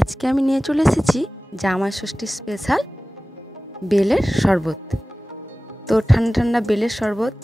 আজকে আমি নিয়ে চলে এসেছি জামাই ষষ্ঠী স্পেশাল বেলের শরবত। তো ঠান্ডা ঠান্ডা বেলের শরবত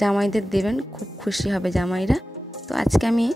জামাইদের দেবেন, খুব খুশি হবে জামাইরা। তো আজকে আমি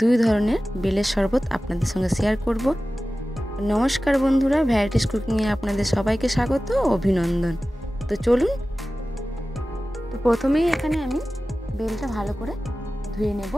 দুই ধরনের বেলের শরবত আপনাদের সঙ্গে শেয়ার করব। নমস্কার বন্ধুরা ভ্যারাইটিস কুকিংয়ে আপনাদের সবাইকে স্বাগত অভিনন্দন। তো চলুন, তো প্রথমেই এখানে আমি বেলটা ভালো করে ধুয়ে নেব।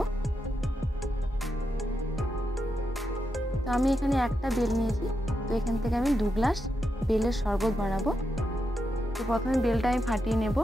তো আমি এখানে একটা বেল নিয়েছি। তো এখান থেকে আমি দু গ্লাস বেলের শরবত বানাবো। তো প্রথমে বেলটা আমি ফাটিয়ে নেব।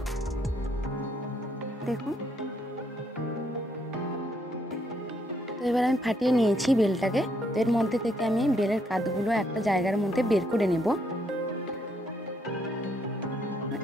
দেখুন। তো এবার আমি ফাটিয়ে নিয়েছি বেলটাকে। তো এর মধ্যে থেকে আমি বেলের কাঁধগুলো একটা জায়গার মধ্যে বের করে নেব।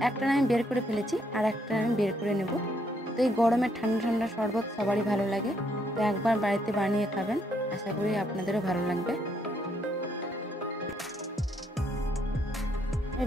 একটা আমি বের করে ফেলেছি, আর একটা আমি বের করে নেব। তো এই গরমে ঠান্ডা ঠান্ডা শরবত সবারই ভালো লাগে। তো একবার বাড়িতে বানিয়ে খাবেন। আশা করি আপনাদেরও ভালো লাগবে।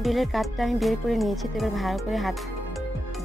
বেলের কাঠটা আমি বের করে নিয়েছি, তো এবার ভালো করে হাত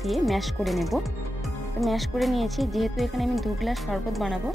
দিয়ে ম্যাশ করে নেব। তো ম্যাশ করে নিয়েছি, যেহেতু এখানে আমি দু গ্লাস শরবত বানাবো,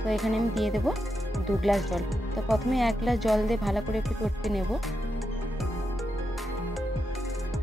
তো এখানে আমি দিয়ে দেবো দু গ্লাস জল। তো প্রথমে এক গ্লাস জল দিয়ে ভালো করে একটু চটকে নেব।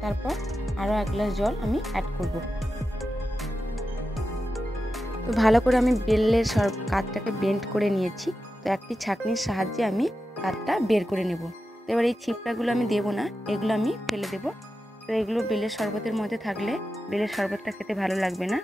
তারপর আরও এক গ্লাস জল আমি অ্যাড করব। তো ভালো করে আমি বেলের সর, কাঠটাকে বেন্ড করে নিয়েছি। তো একটি ছাঁকনির সাহায্যে আমি কাঠটা বের করে নেব। তো এবার এই ছিপটাগুলো আমি দেবো না, এগুলো আমি ফেলে দেব। তো এগুলো বেলের শরবতের মধ্যে থাকলে বেলের শরবতটা খেতে ভালো লাগবে না।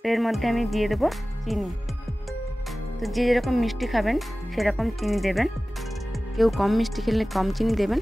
তো এর মধ্যে আমি দিয়ে দেবো চিনি। তো যে যেরকম মিষ্টি খাবেন, সেরকম চিনি দেবেন। কেউ কম মিষ্টি খেলে কম চিনি দেবেন।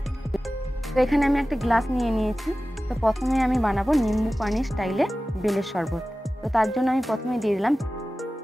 তো এখানে আমি একটা গ্লাস নিয়ে নিয়েছি। তো প্রথমে আমি বানাবো নিম্বু পানির স্টাইলে বেলের শরবত। তো তার জন্য আমি প্রথমে দিয়ে দিলাম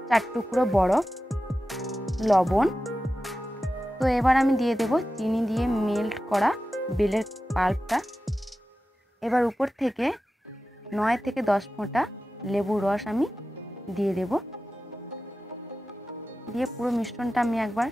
চার টুকরো বড় লবণ। তো এবার আমি দিয়ে দেব চিনি দিয়ে মেল্ট করা বেলের পাল্পটা। এবার উপর থেকে নয় থেকে দশ ফোঁটা লেবুর রস আমি দিয়ে দেব। দিয়ে পুরো মিশ্রণটা আমি একবার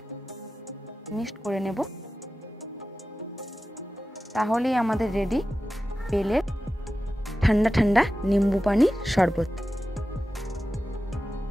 মিক্সড করে নেব। তাহলেই আমাদের রেডি বেলের ঠান্ডা ঠান্ডা নিম্বু পানির শরবত।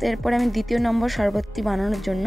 তো এরপরে আমি দ্বিতীয় নম্বর শরবতটি বানানোর জন্য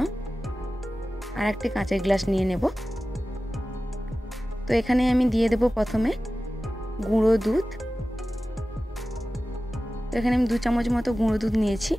আর একটি কাঁচের গ্লাস নিয়ে নেব। তো এখানে আমি দিয়ে দেব প্রথমে গুঁড়ো দুধ। তো এখানে আমি দু চামচ মতো গুঁড়ো দুধ নিয়েছি।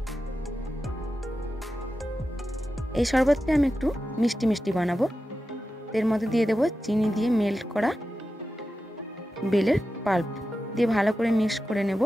এই শরবতটা আমি একটু মিষ্টি মিষ্টি বানাবো। এর মধ্যে দিয়ে দেব চিনি দিয়ে মেল্ট করা বেলের পাল্প দিয়ে ভালো করে মিক্স করে নেব।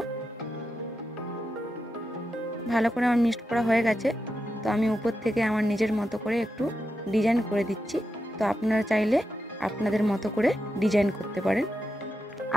ভালো করে আমার মিক্সড করা হয়ে গেছে। তো আমি উপর থেকে আমার নিজের মতো করে একটু ডিজাইন করে দিচ্ছি। তো আপনারা চাইলে আপনাদের মতো করে ডিজাইন করতে পারেন।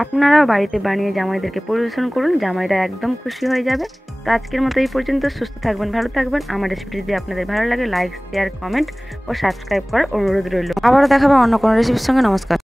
আপনারাও বাড়িতে বানিয়ে জামাইদেরকে পরিবেশন করুন, জামাইরা একদম খুশি হয়ে যাবে। তো আজকের মতো এই পর্যন্ত, সুস্থ থাকবেন, ভালো থাকবেন। আমার রেসিপিটি যদি আপনাদের ভালো লাগে লাইক শেয়ার কমেন্ট ও সাবস্ক্রাইব করার অনুরোধ রইল। আবারও দেখাবো অন্য কোনো রেসিপির সঙ্গে। নমস্কার।